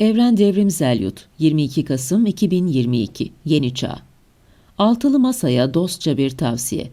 Evren Devrim Zelyut 22 Kasım 2022 Yeni Çağ. Altılı Masaya dostça bir tavsiye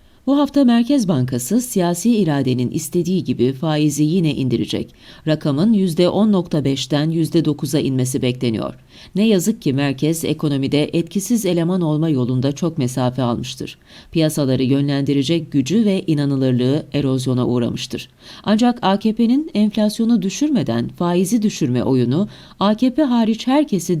bu hafta Merkez Bankası siyasi iradenin istediği gibi faizi yine indirecek. Rakamın %10.5'ten %9'a inmesi bekleniyor. Ne yazık ki merkez ekonomide etkisiz eleman olma yolunda çok mesafe almıştır. Piyasaları yönlendirecek gücü ve inanılırlığı erozyona uğramıştır. Ancak AKP'nin enflasyonu düşürmeden faizi düşürme oyunu AKP hariç herkesi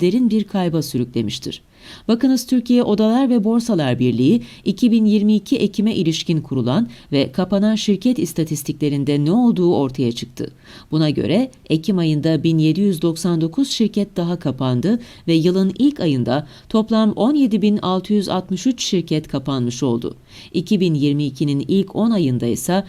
derin bir kayba sürüklemiştir. Bakınız Türkiye Odalar ve Borsalar Birliği 2022 Ekim'e ilişkin kurulan ve kapanan şirket istatistiklerinde ne olduğu ortaya çıktı. Buna göre Ekim ayında 1799 şirket daha kapandı ve yılın ilk ayında toplam 17.663 şirket kapanmış oldu. 2022'nin ilk 10 ayında ise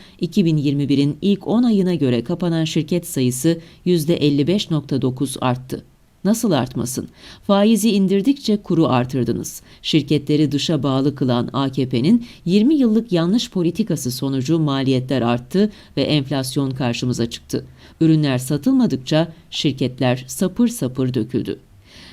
2021'in ilk 10 ayına göre kapanan şirket sayısı %55.9 arttı. Nasıl artmasın? Faizi indirdikçe kuru artırdınız. Şirketleri dışa bağlı kılan AKP'nin 20 yıllık yanlış politikası sonucu maliyetler arttı ve enflasyon karşımıza çıktı. Ürünler satılmadıkça şirketler sapır sapır döküldü.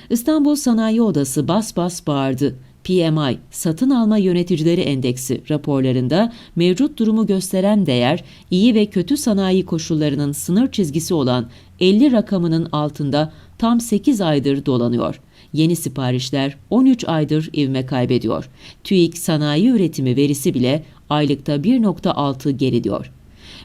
İstanbul Sanayi Odası bas bas bağırdı. PMI, Satın Alma Yöneticileri Endeksi raporlarında mevcut durumu gösteren değer, iyi ve kötü sanayi koşullarının sınır çizgisi olan 50 rakamının altında tam 8 aydır dolanıyor. Yeni siparişler 13 aydır ivme kaybediyor. TÜİK sanayi üretimi verisi bile aylıkta 1.6 geriliyor.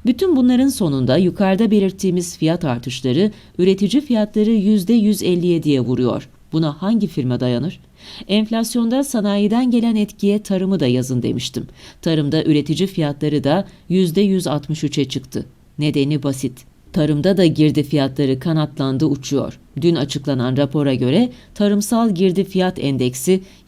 Bütün bunların sonunda yukarıda belirttiğimiz fiyat artışları üretici fiyatları %157'ye vuruyor. Buna hangi firma dayanır? Enflasyonda sanayiden gelen etkiye tarımı da yazın demiştim. Tarımda üretici fiyatları da %163'e çıktı. Nedeni basit. Tarımda da girdi fiyatları kanatlandı uçuyor. Dün açıklanan rapora göre tarımsal girdi fiyat endeksi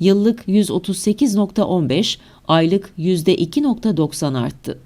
yıllık 138.15, aylık %2.90 arttı.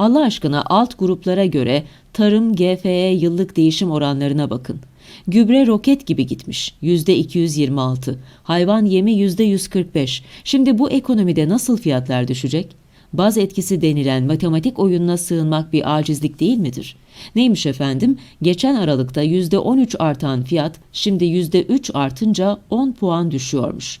Allah aşkına alt gruplara göre tarım GFE yıllık değişim oranlarına bakın. Gübre roket gibi gitmiş %226, hayvan yemi %145. Şimdi bu ekonomide nasıl fiyatlar düşecek? Baz etkisi denilen matematik oyununa sığınmak bir acizlik değil midir? Neymiş efendim? Geçen Aralık'ta %13 artan fiyat şimdi %3 artınca 10 puan düşüyormuş.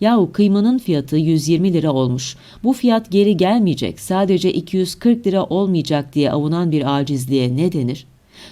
Yahu kıymanın fiyatı 120 lira olmuş. Bu fiyat geri gelmeyecek sadece 240 lira olmayacak diye avunan bir acizliğe ne denir?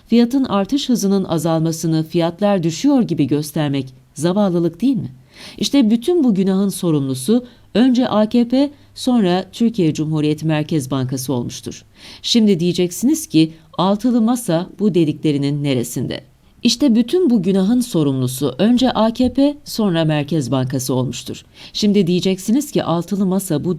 Fiyatın artış hızının azalmasını fiyatlar düşüyor gibi göstermek zavallılık değil mi? İşte bütün bu günahın sorumlusu önce AKP sonra Türkiye Cumhuriyeti Merkez Bankası olmuştur. Şimdi diyeceksiniz ki altılı masa bu dediklerinin neresinde? İşte bütün bu günahın sorumlusu önce AKP sonra Merkez Bankası olmuştur. Şimdi diyeceksiniz ki altılı masa bu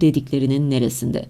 dediklerinin neresinde?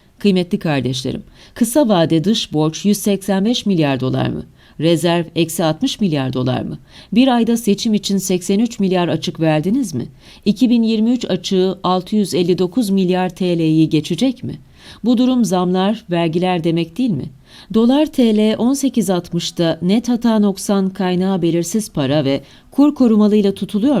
Kıymetli kardeşlerim, kısa vade dış borç 185 milyar dolar mı? Rezerv eksi 60 milyar dolar mı? Bir ayda seçim için 83 milyar açık verdiniz mi? 2023 açığı 659 milyar TL'yi geçecek mi? Bu durum zamlar, vergiler demek değil mi? Dolar TL 18.60'da net hata noksan kaynağı belirsiz para ve kur korumalıyla tutuluyor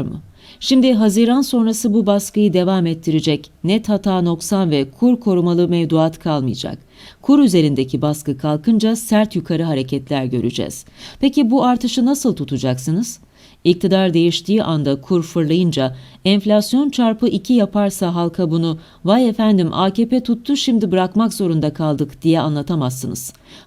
mu? Şimdi Haziran sonrası bu baskıyı devam ettirecek, net hata noksan ve kur korumalı mevduat kalmayacak. Kur üzerindeki baskı kalkınca sert yukarı hareketler göreceğiz. Peki bu artışı nasıl tutacaksınız? İktidar değiştiği anda kur fırlayınca enflasyon çarpı 2 yaparsa halka bunu vay efendim AKP tuttu şimdi bırakmak zorunda kaldık diye anlatamazsınız.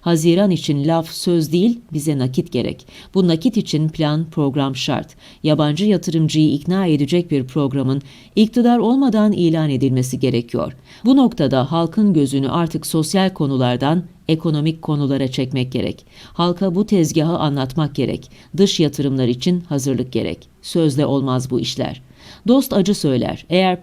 Haziran için laf söz değil bize nakit gerek. Bu nakit için plan program şart. Yabancı yatırımcıyı ikna edecek bir programın iktidar olmadan ilan edilmesi gerekiyor. Bu noktada halkın gözünü artık sosyal konulardan ekonomik konulara çekmek gerek. Halka bu tezgahı anlatmak gerek. Dış yatırımlar için hazırlık gerek. Sözle olmaz bu işler. Dost acı söyler. Eğer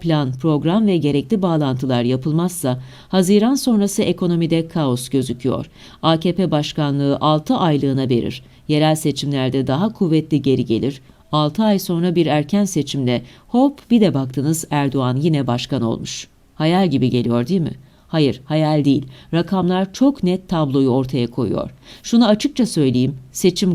plan, program ve gerekli bağlantılar yapılmazsa Haziran sonrası ekonomide kaos gözüküyor. AKP başkanlığı 6 aylığına verir. Yerel seçimlerde daha kuvvetli geri gelir. 6 ay sonra bir erken seçimle hop bir de baktınız Erdoğan yine başkan olmuş. Hayal gibi geliyor değil mi? Hayır, hayal değil. Rakamlar çok net tabloyu ortaya koyuyor. Şunu açıkça söyleyeyim, seçim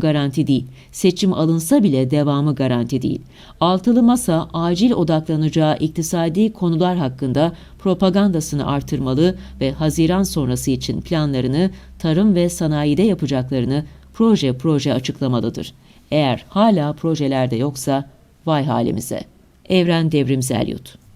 garanti değil. Seçim alınsa bile devamı garanti değil. Altılı masa acil odaklanacağı iktisadi konular hakkında propagandasını artırmalı ve Haziran sonrası için planlarını, tarım ve sanayide yapacaklarını proje proje açıklamalıdır. Eğer hala projelerde yoksa vay halimize. Evren Devrim Zelyut